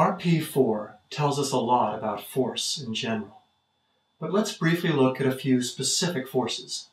RP4 tells us a lot about force in general, but let's briefly look at a few specific forces.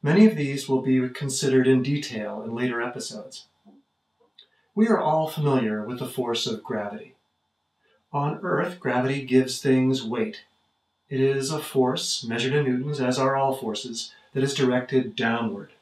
Many of these will be considered in detail in later episodes. We are all familiar with the force of gravity. On Earth, gravity gives things weight. It is a force, measured in newtons, as are all forces, that is directed downward.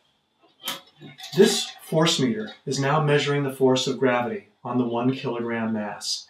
This force meter is now measuring the force of gravity on the one kilogram mass.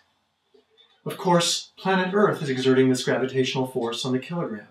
Of course, planet Earth is exerting this gravitational force on the kilogram.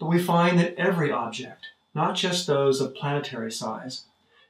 But we find that every object, not just those of planetary size,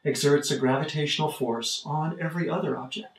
exerts a gravitational force on every other object.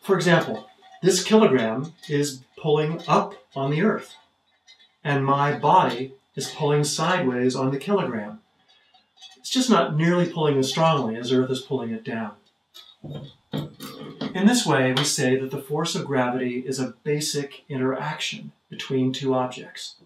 For example, this kilogram is pulling up on the Earth, and my body is pulling sideways on the kilogram. It's just not nearly pulling as strongly as Earth is pulling it down. In this way, we say that the force of gravity is a basic interaction between two objects.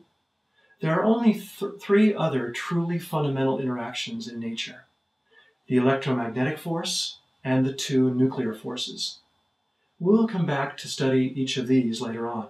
There are only th three other truly fundamental interactions in nature the electromagnetic force and the two nuclear forces. We'll come back to study each of these later on.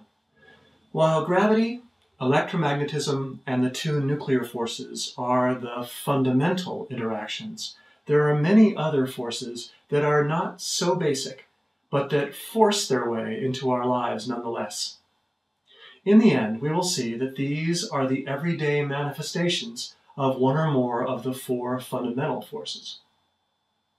While gravity, electromagnetism, and the two nuclear forces are the fundamental interactions, there are many other forces that are not so basic, but that force their way into our lives nonetheless. In the end, we will see that these are the everyday manifestations of one or more of the four fundamental forces.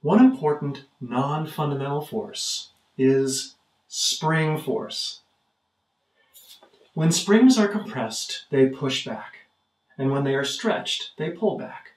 One important non-fundamental force is spring force. When springs are compressed, they push back, and when they are stretched, they pull back.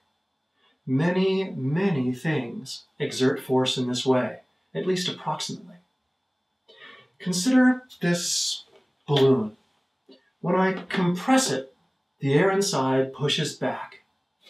Many, many things exert force in this way, at least approximately. Consider this balloon. When I compress it, the air inside pushes back,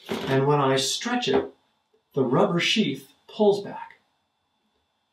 and when I stretch it, the rubber sheath pulls back.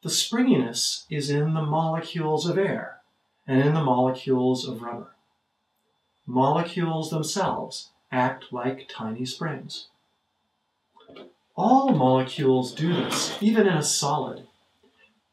The springiness is in the molecules of air and in the molecules of rubber. Molecules themselves act like tiny springs. All molecules do this, even in a solid.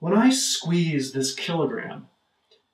When I squeeze this kilogram,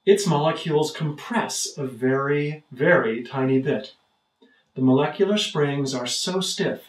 its molecules compress a very, very tiny bit. The molecular springs are so stiff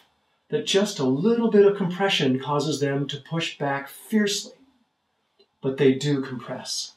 that just a little bit of compression causes them to push back fiercely. But they do compress.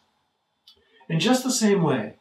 In just the same way,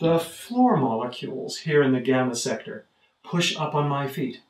the floor molecules here in the gamma sector push up on my feet.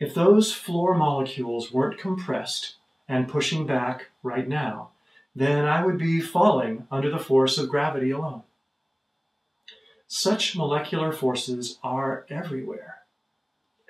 If those floor molecules weren't compressed and pushing back right now, then I would be falling under the force of gravity alone. Such molecular forces are everywhere.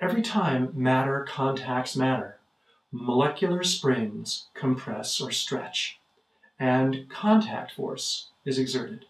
Every time matter contacts matter, molecular springs compress or stretch, and contact force is exerted.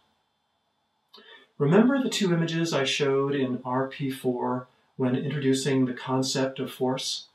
Remember the two images I showed in RP4 when introducing the concept of force?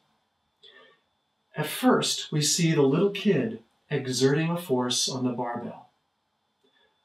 At first, we see the little kid exerting a force on the barbell.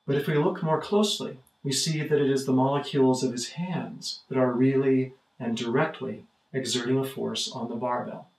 But if we look more closely, we see that it is the molecules of his hands that are really and directly exerting a force on the barbell.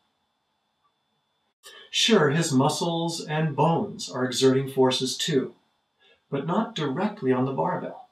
Sure, his muscles and bones are exerting forces too, but not directly on the barbell.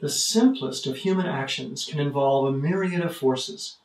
The simplest of human actions can involve a myriad of forces.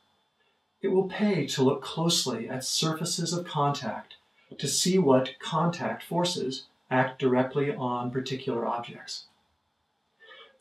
It will pay to look closely at surfaces of contact to see what contact forces act directly on particular objects.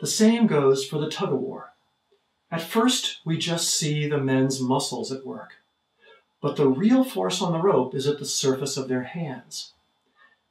The same goes for the tug of war. At first, we just see the men's muscles at work, but the real force on the rope is at the surface of their hands.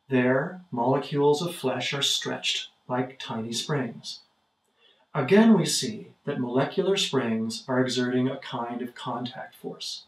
There, molecules of flesh are stretched like tiny springs. Again, we see that molecular springs are exerting a kind of contact force.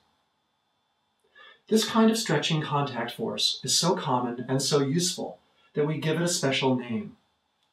This kind of stretching contact force is so common and so useful that we give it a special name,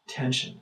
tension.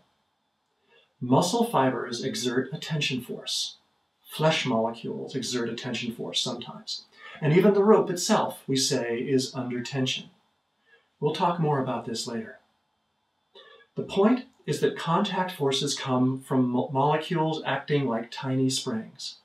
Muscle fibers exert a tension force. Flesh molecules exert a tension force sometimes. And even the rope itself, we say, is under tension. We'll talk more about this later. The point is that contact forces come from mo molecules acting like tiny springs.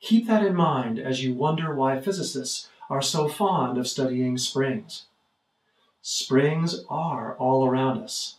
Keep that in mind as you wonder why physicists are so fond of studying springs. springs are all around us.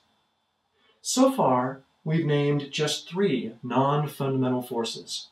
So far, we've named just three non fundamental forces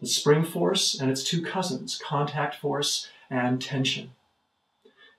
the spring force and its two cousins, contact force and tension.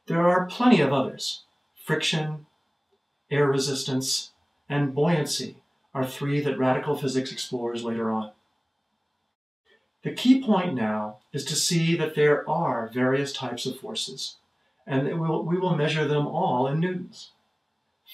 There are plenty of others. Friction, air resistance, and buoyancy are three that radical physics explores later on. The key point now is to see that there are various types of forces, and will, we will measure them all in newtons.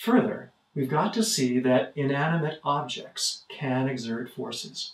Further, we've got to see that inanimate objects can exert forces.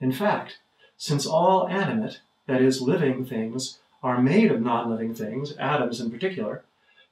In fact, since all animate, that is, living things, are made of non living things, atoms in particular,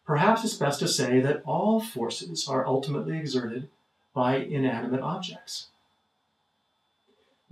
perhaps it's best to say that all forces are ultimately exerted by inanimate objects.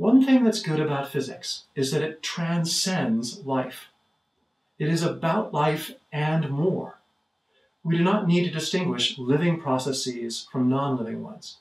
One thing that's good about physics is that it transcends life. It is about life and more. We do not need to distinguish living processes from non living ones,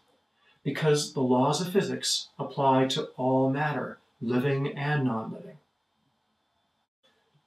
because the laws of physics apply to all matter, living and non living.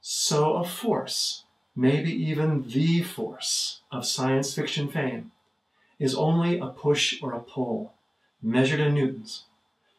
So, a force, maybe even the force of science fiction fame, is only a push or a pull, measured in newtons,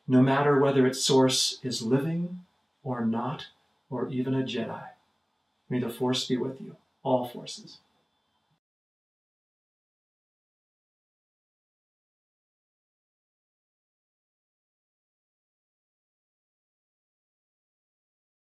no matter whether its source is living or not, or even a Jedi. May the force be with you, all forces.